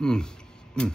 Mmm. Mmm.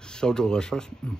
So delicious. Mm.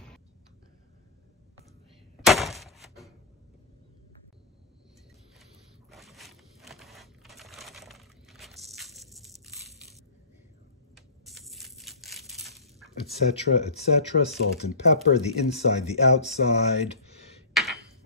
etc., etc. Salt and pepper, the inside, the outside,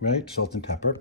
right? Salt and pepper.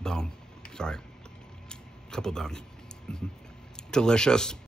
Bone. Sorry couple bones. Mm -hmm. Delicious.